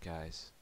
guys.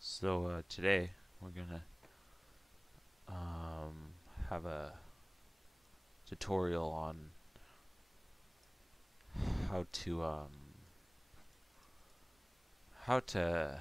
So uh, today we're gonna um, have a tutorial on how to um, how to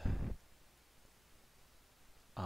um,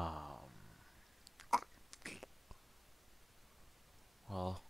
well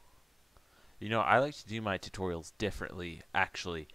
you know I like to do my tutorials differently actually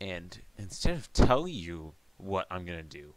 and instead of telling you what I'm gonna do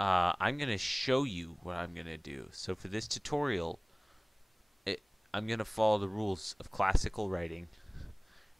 uh, I'm going to show you what I'm going to do. So for this tutorial, it, I'm going to follow the rules of classical writing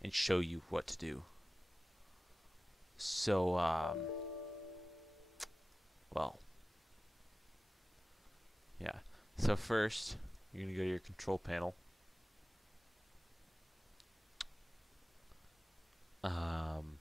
and show you what to do. So, um, well, yeah. So first, you're going to go to your control panel. Um,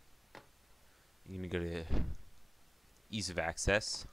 you're going to go to ease of access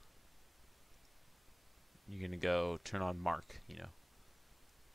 you're going to go turn on mark, you know.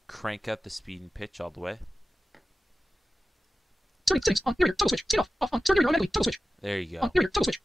Crank up the speed and pitch all the way. On toggle switch, off, off on, turn toggle switch. There you go. Toggle switch.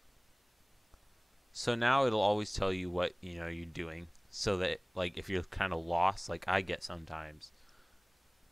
So now it'll always tell you what, you know, you're doing so that, like, if you're kind of lost, like I get sometimes,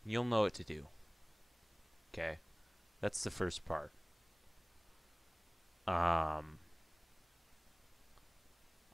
you'll know what to do. Okay? That's the first part. Um...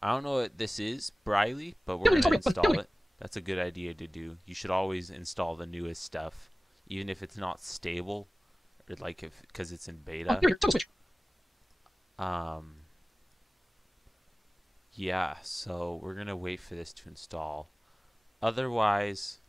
I don't know what this is, Briley, but we're going to install it. That's a good idea to do. You should always install the newest stuff, even if it's not stable, or like if because it's in beta. Um. Yeah, so we're gonna wait for this to install. Otherwise,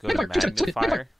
go to magnifier.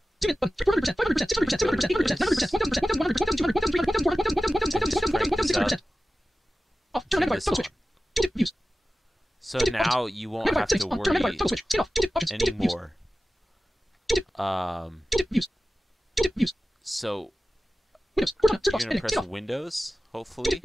Turn this. So now you won't have to worry anymore. Um, so you're gonna press Windows, hopefully,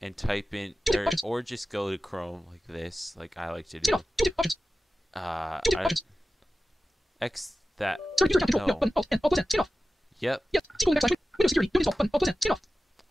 and type in, or, or just go to Chrome like this, like I like to do. Uh, I, X that. No. Yep.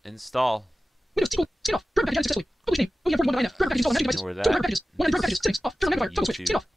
Install. Windows SQL, off, package successfully. Publish name, OEM devices, packages, one packages, settings, off, turn on magnifier, toggle switch, off.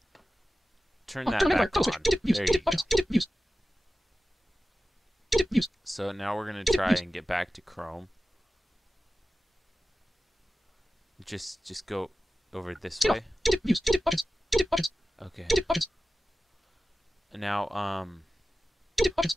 Turn that off, on two-tip views, two-tip options, two-tip views. Two-tip views. So now we're going to try and get back to Chrome. Just, just go over this way. Two-tip views, two-tip options, two-tip options. Okay. Two-tip options. Now, um... Two-tip options.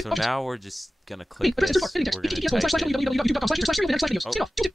So now we're just gonna click this. We're gonna type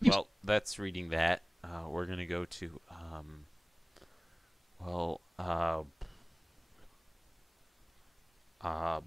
well, that's reading that. Uh, we're gonna go to um, well, uh, uh,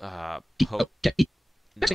uh, po- no.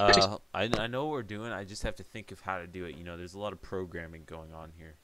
uh, I, I know what we're doing. I just have to think of how to do it. You know, there's a lot of programming going on here.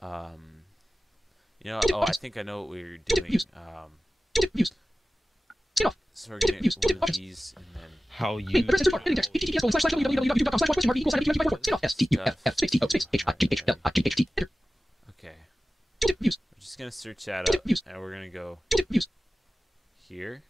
Um, you know, oh, I think I know what we we're doing. Um, Views. Turn off. so we're gonna Use- one of options. these and then How Main. you Address search bar. Heading text. https colon slash slash www.com slash question mark equals sign equals sign equals Turn off. S T U F F space T O space H I G H L I G H T. Enter. okay, Two tip. Views. we're just gonna search that Tip up views. and we're gonna go Two tip. Views. here.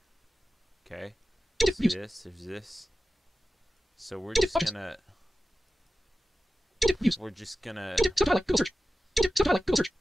Okay, Two tip. see Views. this? There's this. So we're Tip just options. gonna Two tip. Views. we're just gonna Two tip. Self highlight. Google search. Two tip. Self highlight. Google search.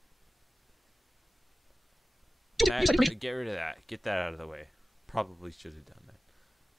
That, get rid of that. Get that out of the way. Probably should have done that.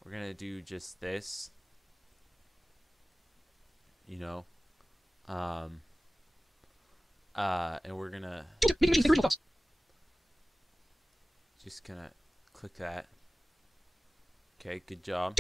We're going to do just this. You know? Um. Uh, and we're going to... Just going to click that. Okay, good job.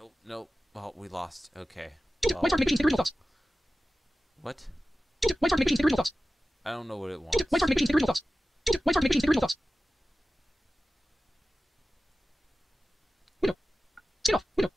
Oh no! Well, we lost. Okay. Well, what? I don't know what it wants. White target machines, thoughts. White target machines, thoughts. Window. Skin off. Window.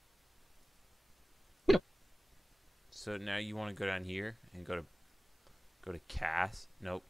Window. So now you want to go down here and go to go to cast. Nope.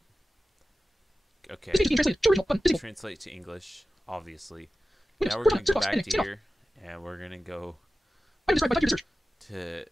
Okay. Translate to English, obviously. Now we're going to go back to here, and we're going to go to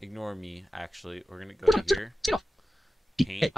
Ignore me, actually. We're going to go to here. Stand off. Paint.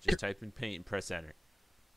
Just type in paint and press enter.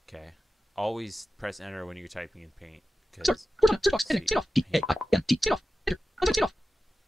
Okay. Always press enter when you're typing in paint.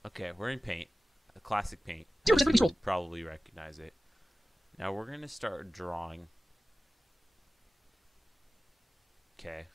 Okay, we're in paint. A classic paint. You probably recognize it. Now we're going to start drawing. Okay.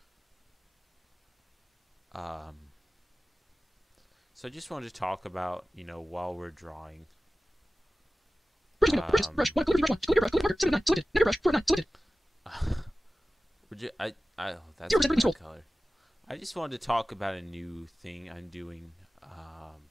Um. So I just wanted to talk about, you know, while we're drawing, Brush window. Brush. Um, Brush. One. Calligraphy brush one. Calligraphy brush. Calligraphy. Seven nine. Selected. Negative brush. Four nine. Selected. We're I, I, oh, that's Zero percent control. color. I just wanted to talk about a new thing I'm doing. Um,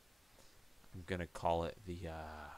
I'm gonna call it the uh,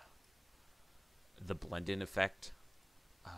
the Blendan effect. Uh,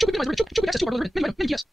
Show quick minimize. Show show quick access to our menu. Menu item. Menu PS.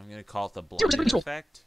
I'm gonna call it the percent effect,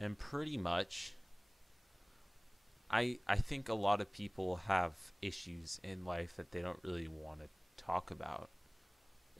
and pretty much, I I think a lot of people have issues in life that they don't really want to talk about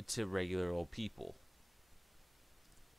to regular old people.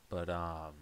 But um,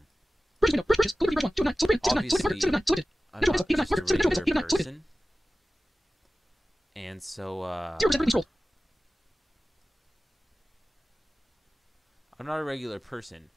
Brush window. Brush brushes. Calligraphy brush one. Two nine. Selected. Six nine. Selected. Marker. Obviously- Seven nine. Selected. I'm not just a marker, seven, visual regular person. And so, uh, Zero percent control. I'm not a regular person.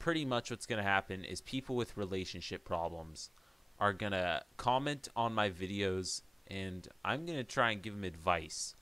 Pretty much what's going to happen is people with relationship problems are going to comment on my videos and I'm going to try and give them advice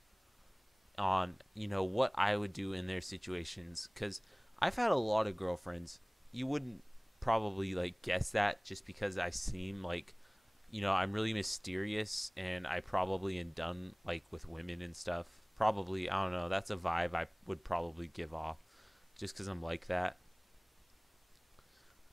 on, you know, what I would do in their situations cuz I've had a lot of girlfriends. You wouldn't probably like guess that just because I seem like you know, I'm really mysterious and I probably am done like with women and stuff. Probably, I don't know, that's a vibe I would probably give off just because I'm like that.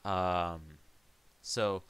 Um, so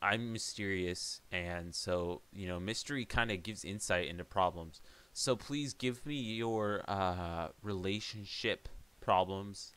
I'm mysterious, and so you know, mystery kind of gives insight into problems. So please give me your uh, relationship problems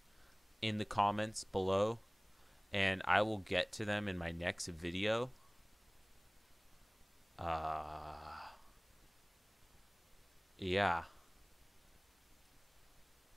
in the comments below, and I will get to them in my next video. Uh, yeah.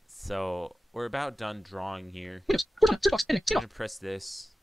So we're about done drawing here. Windows. Horizontal. Search box. I'm gonna press this.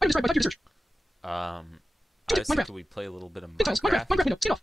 Item described by type of search. Um, I was thinking we'd play a little bit of Minecraft. Minecraft. Minecraft window.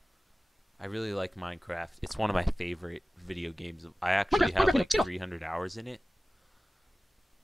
I really like Minecraft. It's one of my favorite video games. I actually Minecraft, have like get 300 hours in it.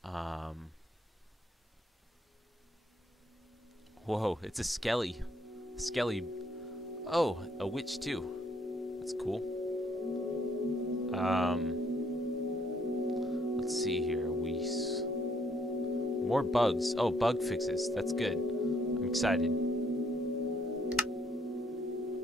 Um. Whoa, it's a Skelly. Skelly. Oh, a witch too. That's cool. Um. More bugs. Oh, bug fixes. That's good. I'm excited.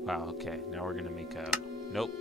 Wow, okay. Now we're gonna make a. Nope.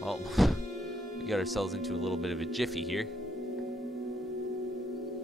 Well, we got ourselves into a little bit of a jiffy here.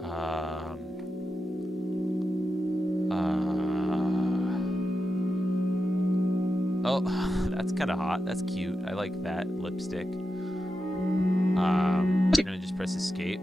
Um. Uh. Oh, that's kind of hot. That's cute. I like that lipstick. Um, we're gonna just press escape.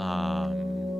Um,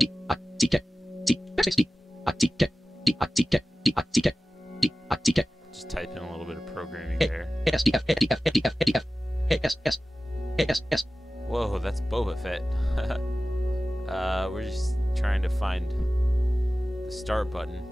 just type in a little bit of programming there. Whoa, that's Boba Fett. uh, we're just trying to find the start button.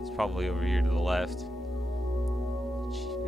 It's probably over here to the left.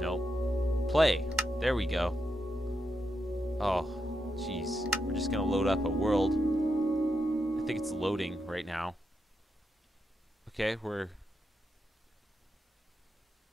Nope. Play. There we go. Oh, jeez. We're just gonna load up a world. I think it's loading right now. Okay, we're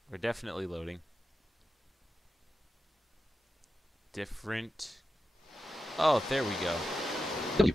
we're definitely loading. Different. Oh, there we go.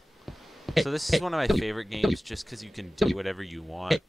So this is one of my favorite games just because you can do whatever you want.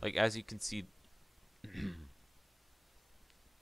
Like as you can see,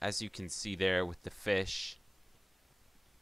as you can see there with the fish,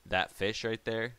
that fish right there,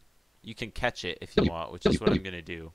you can catch it if you want, which is what I'm gonna do.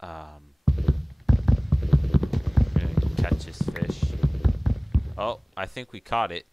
Um, I'm gonna catch this fish. Oh, I think we caught it.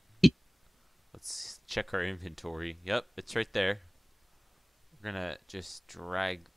Let's check our inventory. Yep, it's right there. We're gonna just drag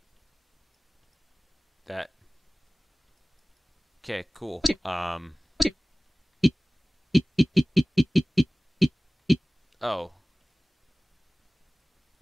that. Okay, cool. Um. Oh.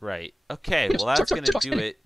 Right. Okay, well that's gonna do it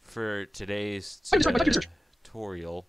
for today's Item described by type of search. tutorial.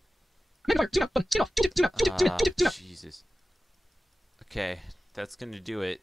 Magnifier. Zoom out. Button. Zoom off. Zoom in. Zoom out. Zoom in. Zoom in. Ah, Zoom in. Zoom out. Jesus. Okay, that's gonna do it.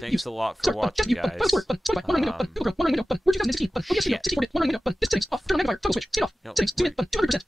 Thanks a lot for watching, F U button, guys. file explorer button, Spotify, one line window button, Um, Google Chrome, one line window button, Word 2016 button, Word 2016 shit. 64 bit, one line window button, this settings off, turn on magnifier, toggle switch, turn off, No, settings, zoom in we're- button, 200%,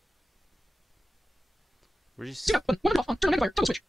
We're just zoom out button, one line off, on, turn on magnifier, toggle switch.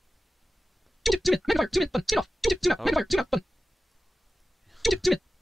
Zoom in, zoom in, magnifier, zoom in button, turn off, zoom in, zoom out, Oh.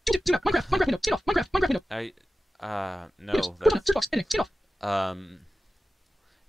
Minecraft, Minecraft window, turn off, Minecraft, Minecraft window. I uh no Windows, that's box, ending, turn off. um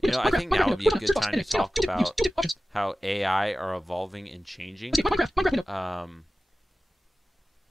you know I think now would be a good time to ending, turn off, talk zoom in, use, about zoom in, options. how AI are evolving and changing. Let's Minecraft, Minecraft window, Um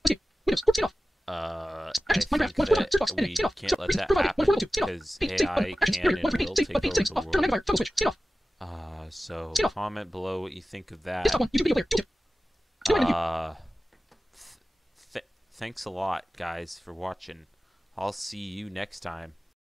let's see, Windows, turn off. uh I think Minecraft, one folder, that we can't let that happen one folder, turn off. because Eight, six, button, AI can and one for eight, will take over the off, turn on world. toggle switch, turn off. Uh so comment below what you think of that. Desktop one, YouTube video player, YouTube. Two menu. Uh th- th- thanks a lot guys for watching. I'll see you next time.